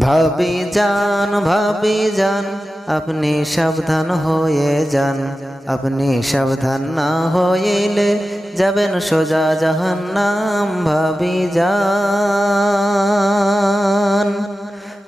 ভাবি যান ভাবি যান, আপনি সাবধান হয়ে যান। আপনি সাবধান না হইলে যাবেন সোজা জাহান্নাম, ভাবি যান।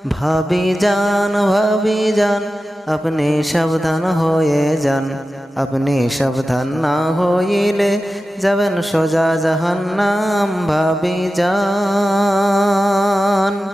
ভাবি যান ভাবি যান, আপনি সাবধান হয়ে যান। আপনি সাবধান না হইলে যাবেন সোজা জাহান্নাম, ভাবি যান।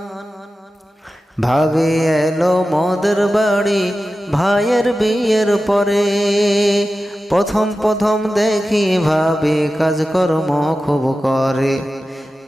ভাবি এলো মদের বাড়ি ভাইয়ের বিয়ের পরে। প্রথম প্রথম দেখি ভাবি কাজকর্ম খুব করে।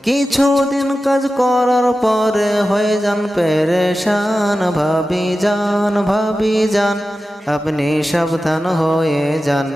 কিছুদিন কাজ করার পরে হয়ে যান পেরেশান। ভাবি যান ভাবি যান, আপনি সাবধান হয়ে যান।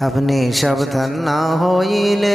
আপনি সাবধান না হইলে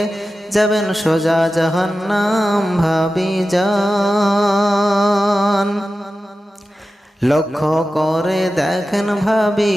যাবেন সোজা জাহান্নাম। ভাবি যান। লক্ষ্য করে দেখেন ভাবি,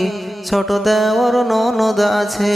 ছোট দেওয়ার ননদ আছে।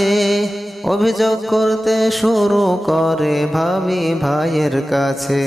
অভিযোগ করতে শুরু করে ভাবি ভাইয়ের কাছে।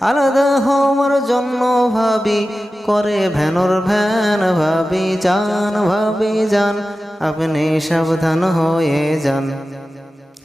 আলাদা হওয়ার জন্য ভাবি করে ভ্যানর ভ্যান, ভাবি যান ভাবি যান, আপনি সাবধান হয়ে যান।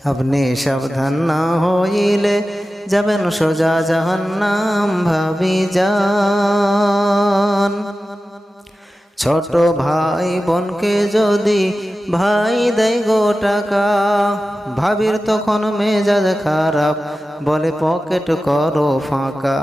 আপনি সাবধান না হইলে যাবেন সোজা জাহান্নাম, ভাবি যান। ছোট ভাই বোনকে যদি ভাই দেয় গো টাকা, ভাবির তখন মেজাজ খারাপ, বলে পকেট করো ফাঁকা।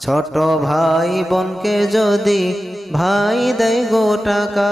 ছোট ভাই বোনকে যদি ভাই দেয় গো টাকা,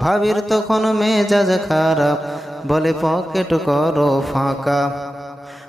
ভাবির তখন মেজাজ খারাপ, বলে পকেট করো ফাঁকা।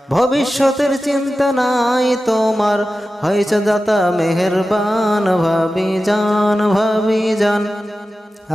ভবিষ্যতের চিন্তা নাই তোমার। হয়েছে দাতা মেহেরবান, ভাবি যান ভাবি যান।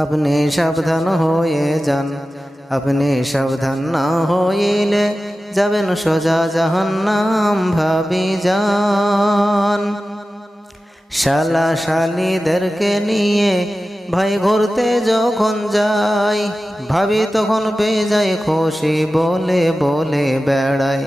আপনি সাবধান হয়ে যান, আপনি সাবধান না হইলে যাবেন সোজা জাহান্নাম, ভাবি যান। শালা শালিদেরকে নিয়ে ভাই ঘুরতে যখন যাই, ভাবি তখন পেয়ে যায় খুশি, বলে বলে বেড়ায়।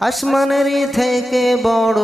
আসমানেরই থেকে বড়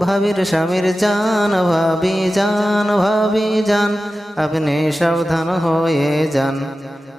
ভাবির স্বামীর জান, ভাবি যান ভাবি যান আপনি সাবধান হয়ে যান,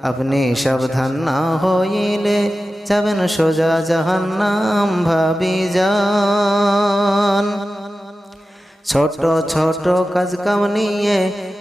আপনি সাবধান না হইলে যাবেন সোজা জাহান্নাম, ভাবি যান ছোট ছোট কাজ কাম নিয়ে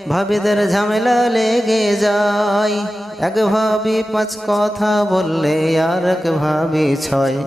ভাবিদের ঝামেলা লেগে যায়। এক ভাবি পাঁচ কথা বললে আর এক ভাবি ছয়।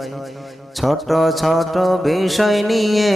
ছোট ছোট বিষয় নিয়ে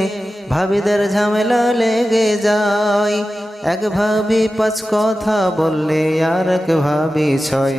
ভাবিদের ঝামেলা লেগে যায়। এক ভাবি পাঁচ কথা বললে আর এক ভাবি ছয়।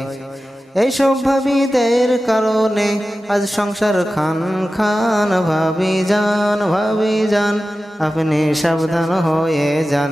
এইসব ভাবিদের কারণে আজ সংসার খান খান, ভাবি যান ভাবি যান, আপনি সাবধান হয়ে যান।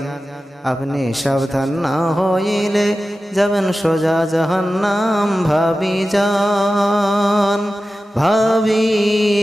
আপনি সাবধান না হইলে যাবেন সোজা জাহান্নাম, ভাবি যান। ভাবি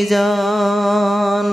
যান